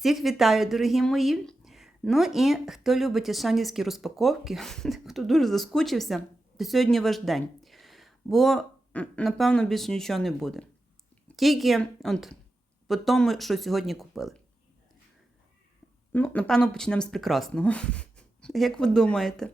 Всіх вітаю, дорогі мої. Ну і хто любить ішанівські розпаковки, хто дуже заскучився, то сьогодні ваш день. Бо, напевно, більше нічого не буде. Тільки от по тому, що сьогодні купили. Ну, напевно, почнемо з прекрасного. Як ви думаєте?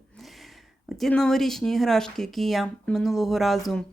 Оті новорічні іграшки, які я минулого разу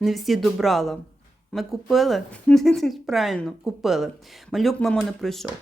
не всі добрала. Ми купили? Правильно, купили. Малюк мамо не пройшов.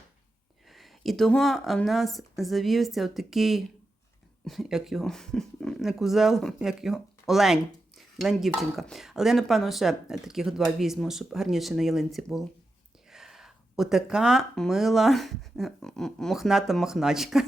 І того в нас завівся такий, як його, не кузел, як його, олень. Олень дівчинка. Але я, напевно, ще таких два візьму, щоб гарніше на ялинці було. Отака мила мохната мохначка.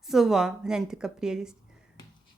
Сова, гляньте, яка прелість.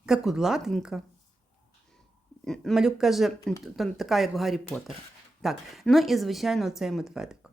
Яка кудлатенька. Малюк каже, «То така, як в Гаррі Поттера. Так, ну і, звичайно, цей медведик.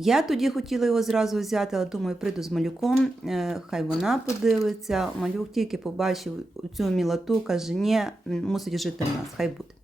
Я тоді хотіла його зразу взяти, але думаю, прийду з малюком, е, хай вона подивиться. Малюк тільки побачив цю мілоту, каже, ні, мусить жити в нас, хай буде.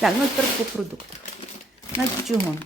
Так, ну тепер по продуктах. Значить, чого?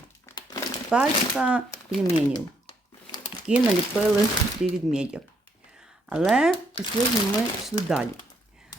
Пачка пельменів, які наліпили відмедя. Але сьогодні ми йшли далі.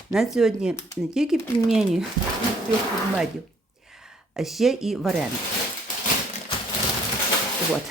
На сьогодні не тільки пельмені а ще і вареники. От.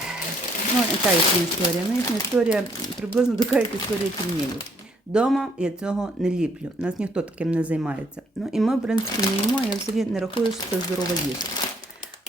Ну, яка їхня історія? Ну, їхня історія приблизно така, як історія пельменів. Дома я цього не ліплю. Нас ніхто таким не займається. Ну і ми, в принципі, не їмо, я взагалі не рахую, що це здорова їжа.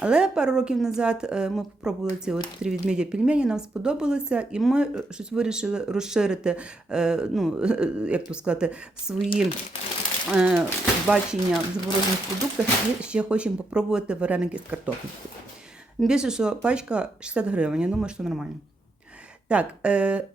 Але пару років назад е, ми спробували ці от три відмідя пельмені, нам сподобалося, і ми е, щось вирішили розширити, е, ну, як то сказати, свої бачення в заморожених продуктах і ще хочемо попробувати вареники з картоплею. Більше, що пачка 60 гривень, я думаю, що нормально. Так, е,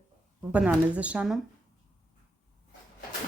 банани з шаном.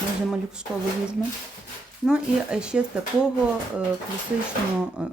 Може, малюк в візьме. Ну і е, ще з такого е, класичного е,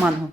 манго.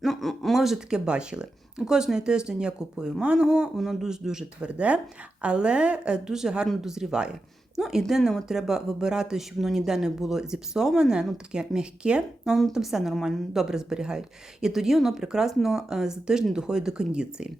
Ну, ми вже таке бачили. Кожний тиждень я купую манго, воно дуже-дуже тверде, але е, дуже гарно дозріває. Ну, єдине, от треба вибирати, щоб воно ніде не було зіпсоване, ну таке м'яке, ну там все нормально, добре зберігають. І тоді воно прекрасно е, за тиждень доходить до кондиції.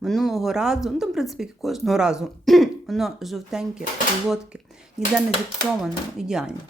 Минулого разу, ну там, в принципі, кожного разу, воно жовтеньке, солодке, ніде не зіпсоване, ну, ідеально.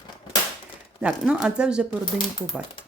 Так, ну а це вже по родині ковбать.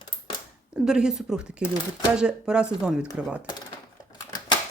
Дорогий супруг такий любить. Каже, пора сезон відкривати.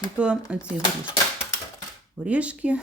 І то ці горішки. Горішки,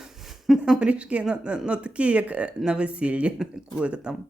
горішки ну, ну, такі, як е, на весіллі, коли ти там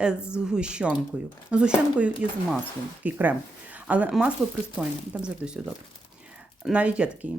е, з гущонкою. З гущонкою і з маслом, такий крем. Але масло пристойне, там завжди все добре. Навіть я такий.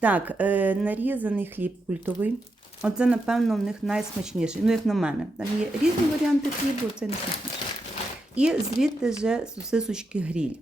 Так, е, нарізаний хліб культовий. Оце, напевно, в них найсмачніший. Ну, як на мене. Там є різні варіанти хлібу, це найсмачніший. І звідти вже сосисочки гріль.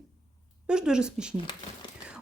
Дуже дуже смачні.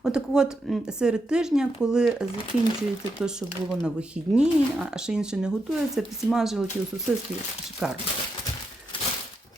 Отак от м, серед тижня, коли закінчується те, що було на вихідні, а- ще інше не готується, підсмажили ті сосиски шикарно.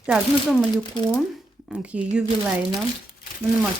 Так, ну то малюку, такий ювілейна. Ну нема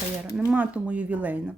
каєра, нема тому ювілейна.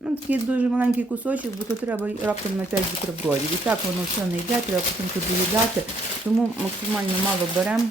Ну, такий дуже маленький кусочок, бо то треба раптом на 5 бутербродів. І так воно все не йде, треба потім туди доїдати. Тому максимально мало беремо.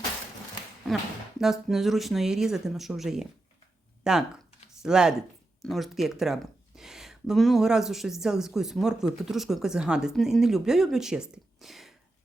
Ну, Нас незручно її різати, ну що вже є. Так, следить. Ну, ж таки, як треба. Бо минулого разу щось взяли з якоюсь морквою, петрушкою, якась гадость. Не, не люблю. Я люблю чистий.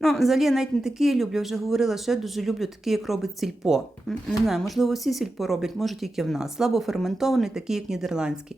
Ну, взагалі я навіть не такий люблю, я вже говорила, що я дуже люблю такий, як робить сільпо. Не знаю, можливо, всі сільпо роблять, може тільки в нас. Слабо ферментований, такий, як нідерландський.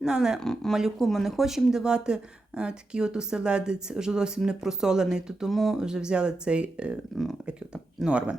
Ну, але малюку ми не хочемо давати е, такий от оселедець, вже зовсім не просолений, то тому вже взяли цей, е, ну, як його там, Норвен.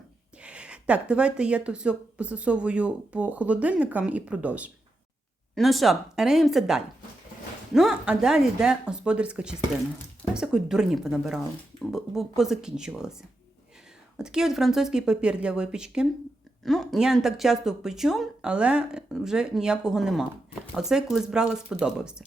Так, давайте я то все пососовую по холодильникам і продовжу. Ну що, риємося далі. Ну, а далі йде господарська частина. Я всякої дурні понабирала, бо, позакінчувалося. Отакий от французький папір для випічки. Ну, я не так часто печу, але вже ніякого нема. А цей колись брала, сподобався.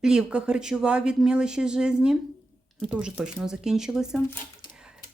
Плівка харчова від мілочі житті. Ну, То вже точно закінчилося.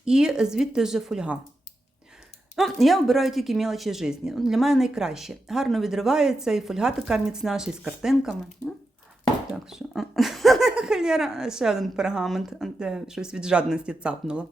І звідти вже фольга. Ну, я обираю тільки мілочі житті. Ну, Для мене найкраще. Гарно відривається, і фольга така міцна, ще з картинками. Ну, так що. Халєра, ще один пергамент, де щось від жадності цапнуло.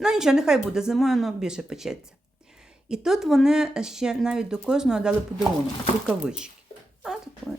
Ну нічого, нехай буде, зимою воно більше печеться. І тут вони ще навіть до кожного дали подарунок, рукавички. А, таке.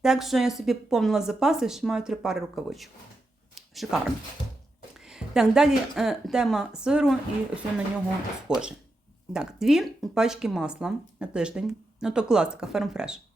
Так що я собі поповнила запаси, ще маю три пари рукавичок. Шикарно. Так, далі е, тема сиру і все на нього схоже. Так, дві пачки масла на тиждень. Ну, то класика, фермфреш.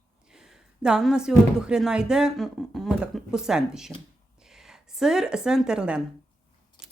Да, у нас його до хрена йде, ми так по сендвічам. Сир Сентерлен.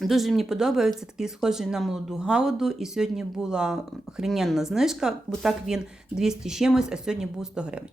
Дуже мені подобається, такий схожий на молоду гауду. І сьогодні була хрененна знижка, бо так він 200 чимось, а сьогодні був 100 гривень.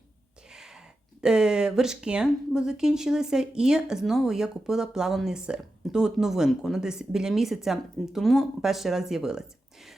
Е, вершки бо закінчилися, і знову я купила плавлений сир. Ту от новинку. Ну, десь біля місяця тому перший раз з'явилася.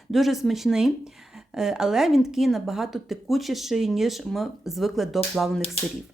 Дуже смачний, е, але він такий набагато текучіший, ніж ми звикли до плавлених сирів.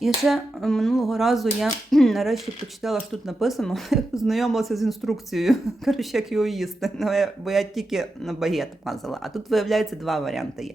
І ще е, минулого разу я нарешті почитала, що тут написано, знайомилася з інструкцією, коротше, як його їсти. Ну, бо я тільки на багет мазала. А тут, виявляється, два варіанти є.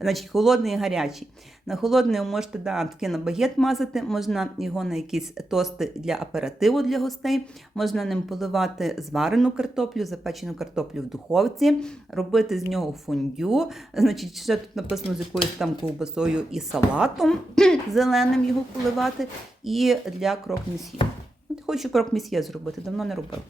Значить, холодний і гарячий. На холодний можете да, таки на багет мазати, можна його на якісь тости для аперитиву для гостей, можна ним поливати зварену картоплю, запечену картоплю в духовці, робити з нього фондю. Значить, ще тут написано з якоюсь там ковбасою і салатом зеленим його поливати, і для крок-месьє. От Хочу крок-месьє зробити, давно не робила.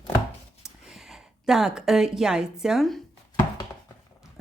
Так, е, яйця.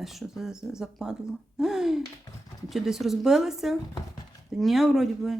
А що це западло? Ай, Чи десь розбилися? Ні, вроді би.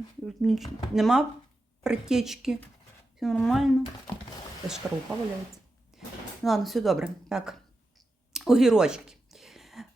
Нема притечки. Все нормально. Та шкарлупа валяється. Ладно, все добре. Так. Огірочки.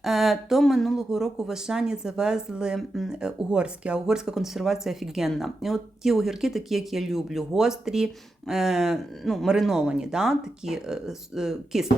Е, То минулого року в Ашані завезли е, угорські, а угорська консервація офігенна. І от ті огірки, такі, як я люблю, гострі, е, ну, мариновані, да? такі кислі.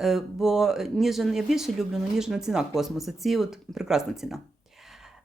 Е, Бо ніжен я більше люблю, але ніжна ціна космосу. Ці от прекрасна ціна.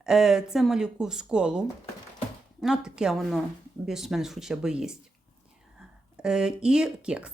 Е, Це малюку в школу. Ну, таке воно більш-менш хоча б їсть. Е, І кекс.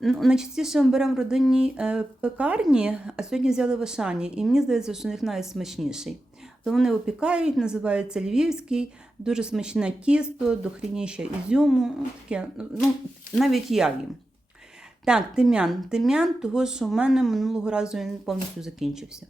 Ну, Найчастіше ми беремо в родинній пекарні, а сьогодні взяли в Ашані. І мені здається, що у них навіть смачніший. То вони опікають, називається львівський, дуже смачне тісто, дохрініше ізюму. Ну, таке, ну, навіть я їм. Так, тим'ян. Тим'ян, того, що в мене минулого разу він повністю закінчився.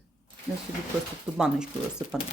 Я собі просто ту баночку розсипану.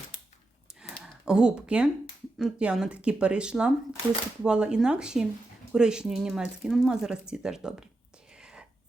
Губки. От я на такі перейшла, колись купувала інакші, коричневі німецькі, ну нема зараз ці теж добрі.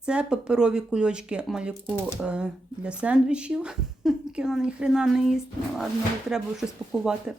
Це паперові кульочки малюку е, для сендвічів, які вона ніхрена не їсть. Ну ладно, але треба щось пакувати.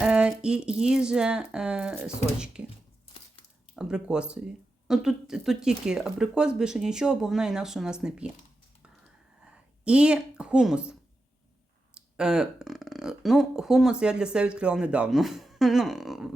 Е, і їже сочки абрикосові. Ну, тут, тут тільки абрикос, більше нічого, бо вона інакше у нас не п'є. І хумус. Е, ну, хумус я для себе відкрила недавно. ну,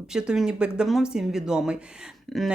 взагалі, він ніби як давно всім відомий.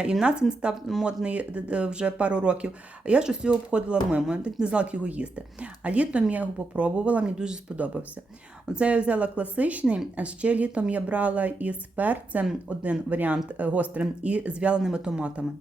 І в нас він став модний д- д- вже пару років. Я щось його обходила мимо, я не знала, як його їсти. А літом я його попробувала, мені дуже сподобався. Оце я взяла класичний, а ще літом я брала із перцем один варіант е, гострим і з вяленими томатами.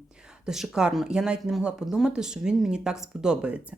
Це шикарно. Я навіть не могла подумати, що він мені так сподобається.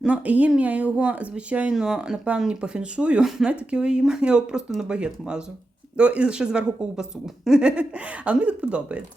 Ну, їм я його, звичайно, напевно, не пофіншую. Знаєте, я його просто на багет мажу. О, і ще зверху ковбасу. А мені так подобається.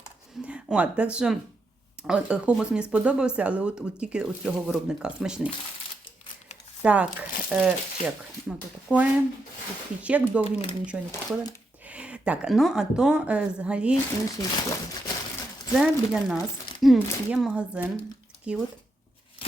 От, так що от, хумус мені сподобався, але от, от тільки у цього виробника смачний. Так, е, чек. Ну, то таке. Такий чек, довгий ніби нічого не купили. Так, ну а то е, взагалі інший історія. Це біля нас є магазин, такий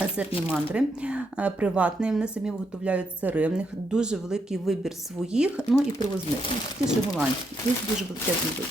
е, сирні мандри, е, приватний. Вони самі виготовляють сири. В них дуже великий вибір своїх, ну і привозних. Ті ще голландські, є дуже величезний.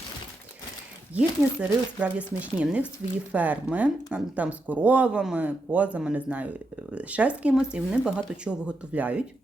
Їхні сири справді смачні. В них свої ферми, там з коровами, козами, не знаю, е, ще з кимось, і вони багато чого виготовляють.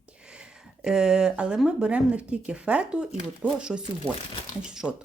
Е, але ми беремо в них тільки фету і ото щось угодь. Значить, що?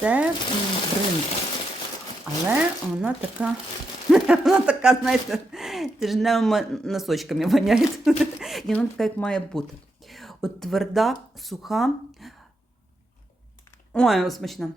Це бринза. Але вона така, вона така, знаєте, тижневими носочками воняє. І вона така, як має бути. От тверда, суха. Ой, смачна.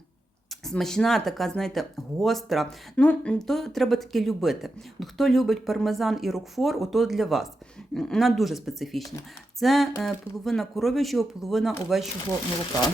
Смачна, така, знаєте, гостра. Ну, то треба таке любити. Хто любить пармезан і рокфор, ото для вас. Вона дуже специфічна. Це е, половина коров'ячого, половина овечого молока.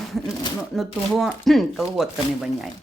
Ну, ну, того колготками воняє.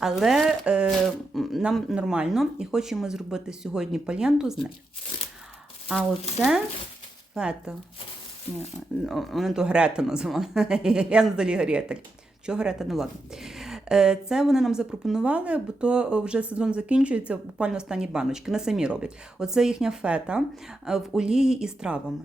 Але е, нам нормально і хочемо зробити сьогодні пальянту з нею. А оце фета. Ну, вони то Грета називали. Я надалі Гретель. Чого Грета? Ну ладно. Е, Це вони нам запропонували, бо то вже сезон закінчується, буквально останні баночки. Не самі роблять. Оце їхня фета е, в олії із травами.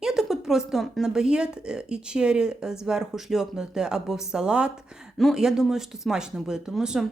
І так от просто на багет е, і чері е, зверху шльопнути або в салат. Ну, я думаю, що смачно буде, тому що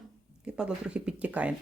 падло трохи підтікає.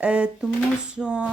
Е, тому що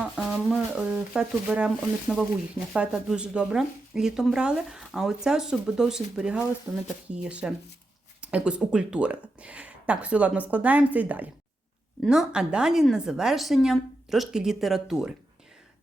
ми фету беремо у них на вагу їхня фета дуже добра, літом брали, а оця, щоб довше зберігалась, то вони так її ще якось укультурили. Так, все, ладно, складаємося і далі. Ну, а далі на завершення трошки літератури.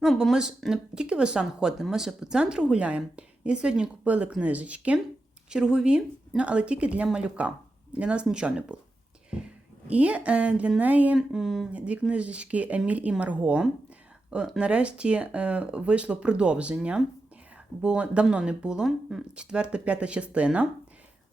Ну, бо ми ж не тільки в Ашан ходимо, ми ще по центру гуляємо. І сьогодні купили книжечки чергові, ну, але тільки для малюка. Для нас нічого не було. І е, для неї дві книжечки Еміль і Марго. Е, Нарешті е, вийшло продовження, бо давно не було. Четверта, п'ята частина.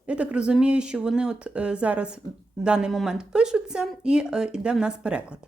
Я так розумію, що вони от зараз в даний момент пишуться і е, іде в нас переклад.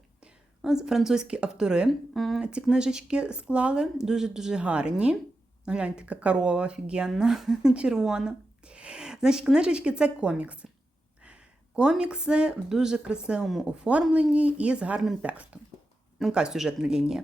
Французькі автори ці книжечки склали, дуже-дуже гарні. Гляньте, яка корова офігенна, червона. Значить, книжечки це комікси. Комікси в дуже красивому оформленні і з гарним текстом. Ну, яка сюжетна лінія.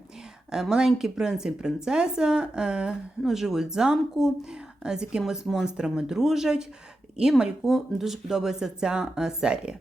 Е, Маленький принц і принцеса е, ну, живуть в замку, е, з якимись монстрами дружать. І малюку дуже подобається ця серія.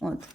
От.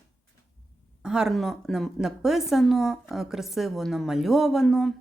Гарно написано, красиво намальовано.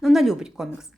Ну, вона любить комікс.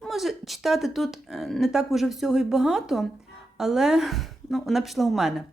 Може, читати тут е, не так уже всього і багато, але ну, вона пішла у мене.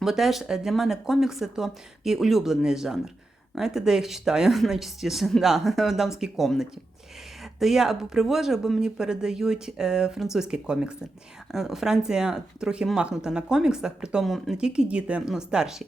Бо теж е, для мене комікси то такий улюблений жанр. Знаєте, де я їх читаю найчастіше? Да, в дамській комнаті. То я або привожу, або мені передають е, французькі комікси. Франція трохи махнута на коміксах, при тому не тільки діти, ну старші.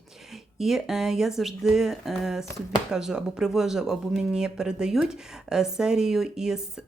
І е, я завжди е, собі кажу, або привожу, або мені передають е, серію із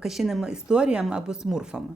качиними історіями або смурфами.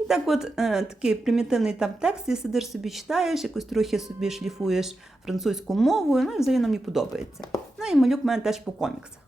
І так от такий примітивний там текст, і сидиш собі читаєш, якось трохи собі шліфуєш французьку мову, ну і взагалі нам мені подобається. Ну і малюк в мене теж по коміксах.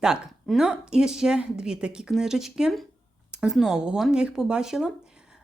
Так, ну і ще дві такі книжечки з нового, я їх побачила.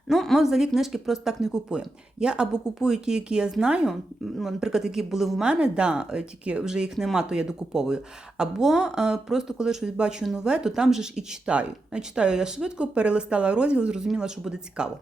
Ну, ми взагалі книжки просто так не купуємо. Я або купую ті, які я знаю, ну, наприклад, які були в мене, да, е, тільки вже їх нема, то я докуповую. Або е, просто коли щось бачу нове, то там же ж і читаю. Я читаю я швидко, перелистала розділ, зрозуміла, що буде цікаво.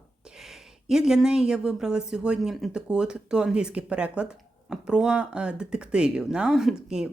І для неї я вибрала сьогодні таку от то англійський переклад про е, детективів, да? такий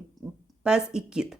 пес і кіт.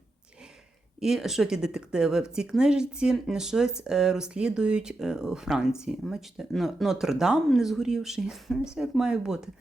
І що ті детективи в цій книжці щось е, розслідують е, у Франції. Бачите, Нотр-Дам не згорівший, все як має бути.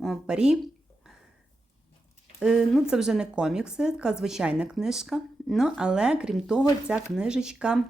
О, Парі. Е, Ну, це вже не комікси, така звичайна книжка. Ну, але крім того, ця книжечка,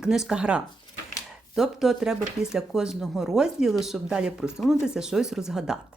книжка гра. Тобто треба після кожного розділу, щоб далі просунутися, щось розгадати.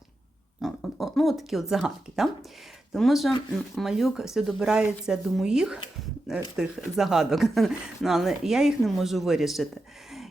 Ну, от такі от загадки. Так? Тому що малюк все добирається до моїх е, тих загадок, ну, але я їх не можу вирішити.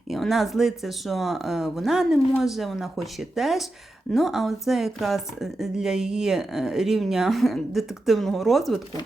І вона злиться, що е, вона не може, вона хоче теж. Ну, а оце якраз е, для її рівня детективного розвитку,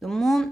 тому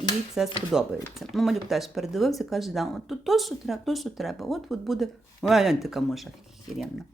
їй це сподобається. Ну, малюк теж передивився, каже, да, от тут то, що треба, то, що треба. От, от буде. Ой, така миша хіренна.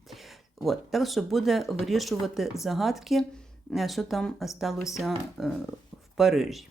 От, так що буде вирішувати загадки, що там сталося е, в Парижі.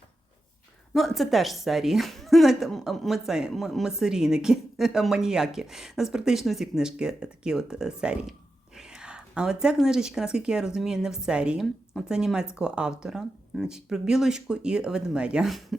Ну, це теж серії. Ми, це, ми, ми серійники, маніяки. У нас практично всі книжки такі от е, серії. А оця книжечка, наскільки я розумію, не в серії. Оце німецького автора. Значить, про білочку і ведмедя.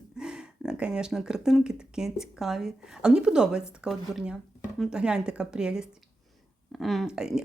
Ну, Звісно, картинки такі цікаві. Але мені подобається така от дурня. Гляньте, така прелість.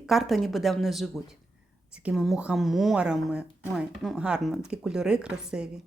Карта ніби де вони живуть. З такими мухоморами. Ой, ну гарно, такі кольори красиві.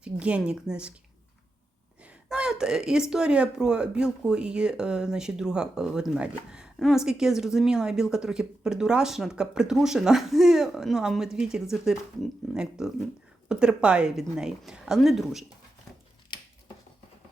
Офігенні книжки. Ну, і от е, історія про білку і е, значить, друга е, ведмеді. Ну, наскільки я зрозуміла, білка трохи придурашена, така притрушена, ну, а медвідь як завжди як то, потерпає від неї. Але не дружить.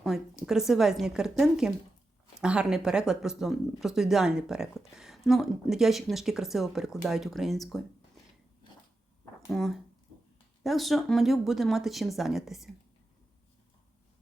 Ой, красивезні картинки, гарний переклад, просто, просто ідеальний переклад. Ну, дитячі книжки красиво перекладають українською. О. Так що малюк буде мати чим зайнятися.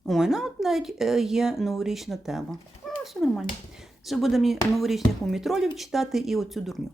Ой, ну от навіть е, є новорічна тема. Ну, все нормально. Ще будемо новорічних мумітролів читати і оцю дурню.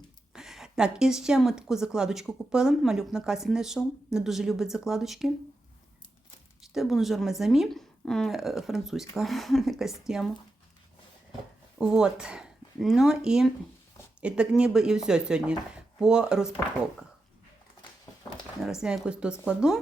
Так, і ще ми таку закладочку купили. Малюк на касі знайшов. Не дуже любить закладочки. Чте бонжур мезамі. Е, Французька якась тема. Вот. Ну і, і так ніби і все сьогодні по розпаковках. Зараз я якось тут складу.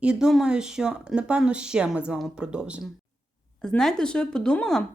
І думаю, що напевно ще ми з вами продовжимо. Знаєте, що я подумала?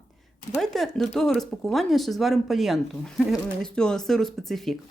Давайте до того розпакування ще зваримо пальєнту з цього сиру специфік.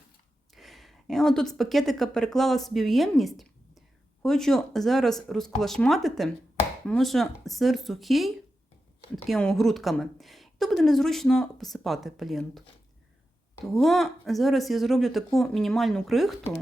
Я тут з пакетика переклала собі в ємність. Хочу зараз розклашматити, тому що сир сухий, такими грудками, то буде незручно посипати пальєнту. Того зараз я зроблю таку мінімальну крихту,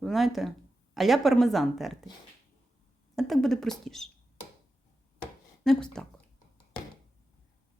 знаєте, а-ля пармезан тертий. А так буде простіше. Ну, якось так.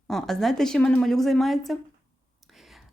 О, а знаєте, чим мене малюк займається?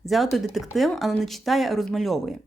Взяла той детектив, але не читає, а розмальовує.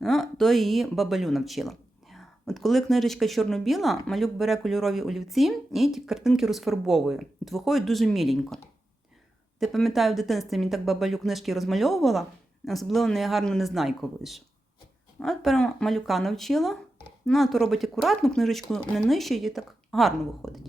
Ну, то її бабалю навчила. От коли книжечка чорно-біла, малюк бере кольорові олівці і ті картинки розфарбовує. От виходить дуже міленько. Ти пам'ятаю, в дитинстві мені так бабалю книжки розмальовувала, особливо не гарно незнайко вийшов. А тепер малюка навчила. Ну, а то робить акуратно, книжечку не нижче і так гарно виходить.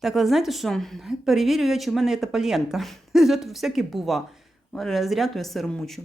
Так, але знаєте що? Перевірю я, чи в мене є та пальєнта. Всяке бува. Зря то я сир мучу.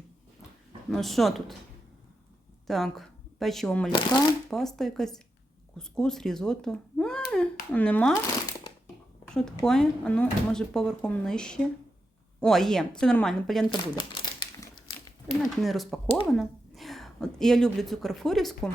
Ну, що тут? Так, печиво малюка, паста якась, кускус, різото. Нема. Таке? А ну, може, поверхом нижче. О, є, це нормально, пальєнта буде. Навіть не розпакована. От, я люблю цю карфурівську.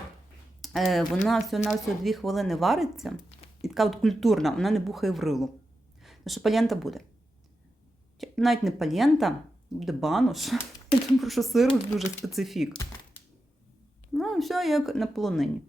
Е, вона всього-навсього 2 хвилини вариться. І така от культурна, вона не бухає в рилу. Тому що пальєнта буде. Навіть не пальєнта, буде банош. Я думаю, що сир дуже специфік. Ну, все як на полонині.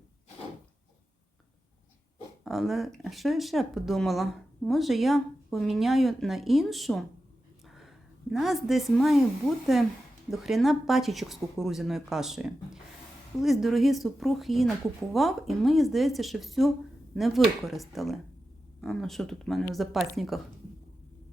Але що я ще подумала? Може, я поміняю на іншу? Нас десь має бути до хрена пачечок з кукурудзяною кашею. Колись дорогий супруг її накупував, і мені здається, що всю не використали. А ну що тут в мене в запасниках?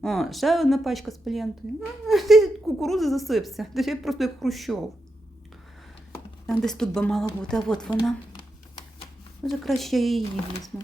О, ще одна пачка з пальєнтою. Ти кукурудзи засипся. Я просто як хрущов. А десь тут би мала бути, а от вона. Може, краще я її візьму.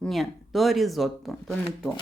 Ні, то різотто, то не то.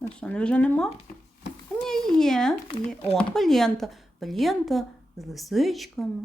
А що, невже нема? Ні, є, є. О, пальєнта. Пальєнта з лисичками.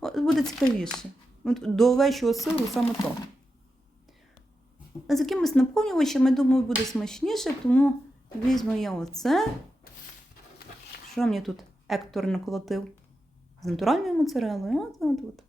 О, Буде цікавіше. От до овечого сиру саме то. З якимось наповнювачем, я думаю, буде смачніше, тому візьму я оце. Що мені тут Ектор наколотив? З натуральною моцарелою. От, от, от.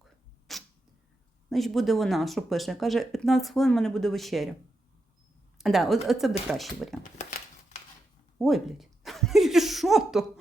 Значить, буде вона, що пише. Каже, 15 хвилин в мене буде вечеря. Да, оце буде кращий варіант. Ой, блядь. Що то?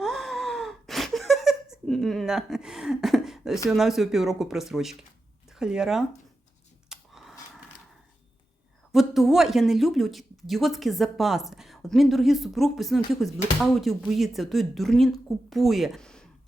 Всього на всього півроку просрочки. Холєра. От того я не люблю ті ідіотські запаси. От мій дорогий супруг постійно якихось блекаутів боїться, той дурнін купує.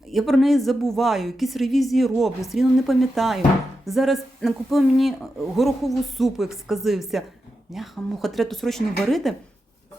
Я про неї забуваю, якісь ревізії роблю, все рівно не пам'ятаю. Зараз накупив мені горохову супу, як сказився. Ляха, муха, треба то срочно варити,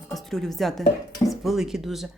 кастрюлю взяти, великі дуже.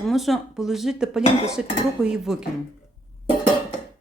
Тому що положити та палінку ще півроку її викину.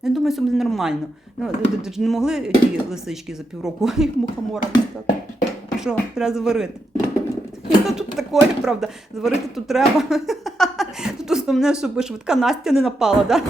Я думаю, це буде нормально. Ну, не могли ті лисички за півроку їх мухоморами стати. Що, треба зварити. Ну, тут такое, правда, зварити тут треба. Тут основне, щоб швидка Настя не напала, да?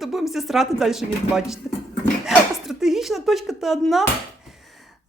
то будемо срати далі, ніж бачите. А стратегічна точка то одна.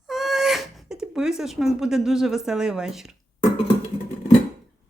Ай, я ті боюся, що у нас буде дуже веселий вечір.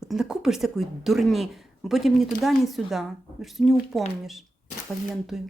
От накупиш всякої дурні, а потім ні туди, ні сюди. Ж не упомніш палєнтою.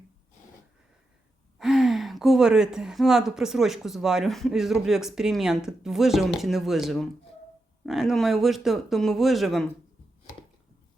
Кого варити? Ну ладно, просрочку зварю і зроблю експеримент. Виживемо чи не виживемо. Ну, Я думаю, вижити, то ми виживемо.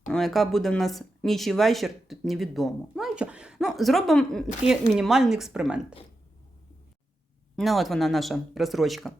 Ну, яка буде в нас ніч і вечір, тут невідомо. Ну нічого. Ну, зробимо мінімальний експеримент. Ну, от вона наша розсрочка.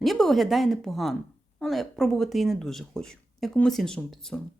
Ніби виглядає непогано, але я пробувати її не дуже хочу. Я комусь іншому підсуну.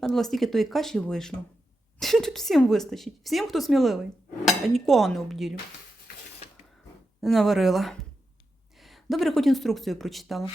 Падало стільки тої каші вийшло. Тут всім вистачить. Всім, хто сміливий. Я нікого не обділю. Наварила. Добре, хоч інструкцію прочитала.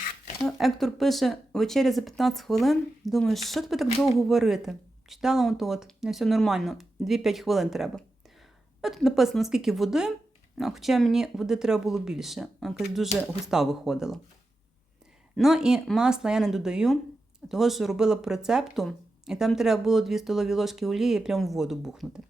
Ектор пише вечеря за 15 хвилин. Думаю, що тобі так довго варити? Читала от от, все нормально, 2-5 хвилин треба. Тут написано, скільки води, хоча мені води треба було більше. Якась дуже густа виходила. Ну і масла я не додаю, того що робила по рецепту, і там треба було 2 столові ложки олії прямо в воду бухнути.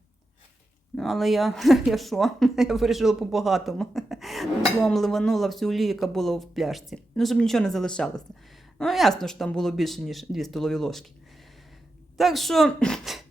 Ну, але я, я що? Я вирішила по-багатому. Злом ливанула всю олію, яка була в пляшці. Ну, щоб нічого не залишалося. Ну, ясно, що там було більше, ніж 2 столові ложки. Так що,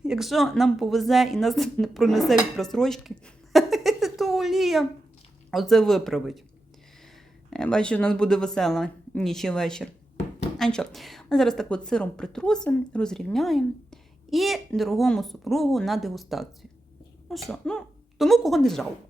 якщо нам повезе і нас пронесе від просрочки, то олія оце виправить. Я бачу, у нас буде весела ніч і вечір. А нічого, ми зараз так от сиром притрусимо, розрівняємо і дорогому супругу на дегустацію. Ну що, ну, тому кого не жалко.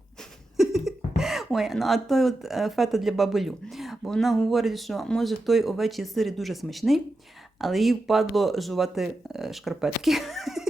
Ой, ну а той от е, фета для бабелю. Бо вона говорить, що може той овечий сир дуже смачний, але їй впадло жувати е, шкарпетки.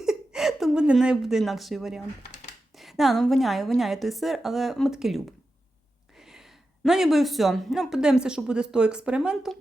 Тому для неї буде інакший варіант. Да, ну воняє, воняє той сир, але ми таки любимо. Ну, ніби і все. Ну, подивимося, що буде з того експерименту.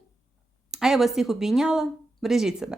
А я вас всіх обійняла. Бережіть себе.